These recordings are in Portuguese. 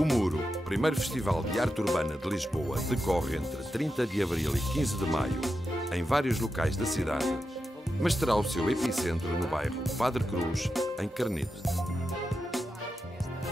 O Muro, primeiro festival de arte urbana de Lisboa, decorre entre 30 de abril e 15 de maio, em vários locais da cidade, mas terá o seu epicentro no bairro Padre Cruz, em Carnide.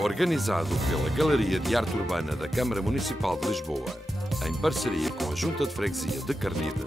Organizado pela Galeria de Arte Urbana da Câmara Municipal de Lisboa, em parceria com a Junta de Freguesia de Carnide,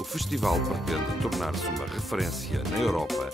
o festival pretende tornar-se uma referência na Europa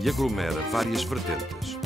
e aglomera várias vertentes,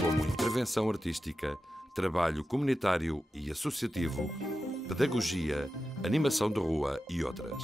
como intervenção artística, trabalho comunitário e associativo, pedagogia, animação de rua e outras.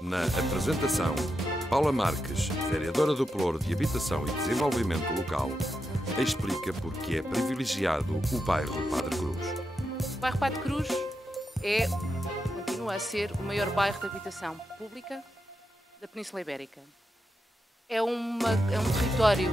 Na apresentação, Paula Marques, vereadora do Pelouro de Habitação e Desenvolvimento Local, explica porque é privilegiado o bairro Padre Cruz. O bairro Padre Cruz é, continua a ser o maior bairro de habitação pública da Península Ibérica. É, uma, é um território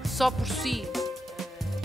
que só por si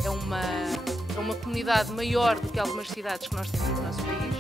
é uma, é uma comunidade maior do que algumas cidades que nós temos no nosso país.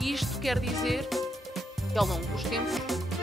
E isto quer dizer que ao longo dos tempos,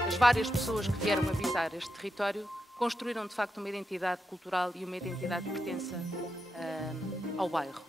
as várias pessoas que vieram habitar este território construíram de facto uma identidade cultural e uma identidade de pertença uh, ao bairro.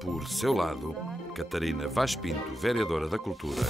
Por seu lado, Catarina Vaz Pinto, vereadora da Cultura,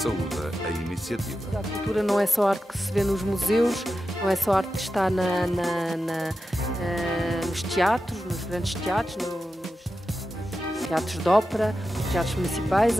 saúda a iniciativa. A cultura não é só arte que se vê nos museus, não é só arte que está na, na, na, uh, nos teatros, nos grandes teatros, no, nos teatros de ópera, nos teatros municipais,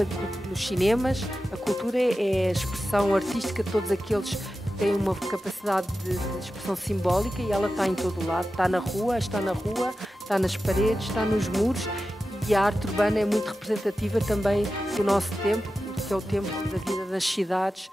nos cinemas. A cultura é a expressão artística de todos aqueles que têm uma capacidade de, de expressão simbólica e ela está em todo o lado. Está na rua, está na rua, está nas paredes, está nos muros e a arte urbana é muito representativa também do nosso tempo, que é o tempo da vida das cidades.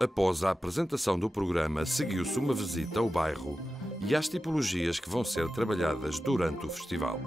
Após a apresentação do programa, seguiu-se uma visita ao bairro e às tipologias que vão ser trabalhadas durante o festival.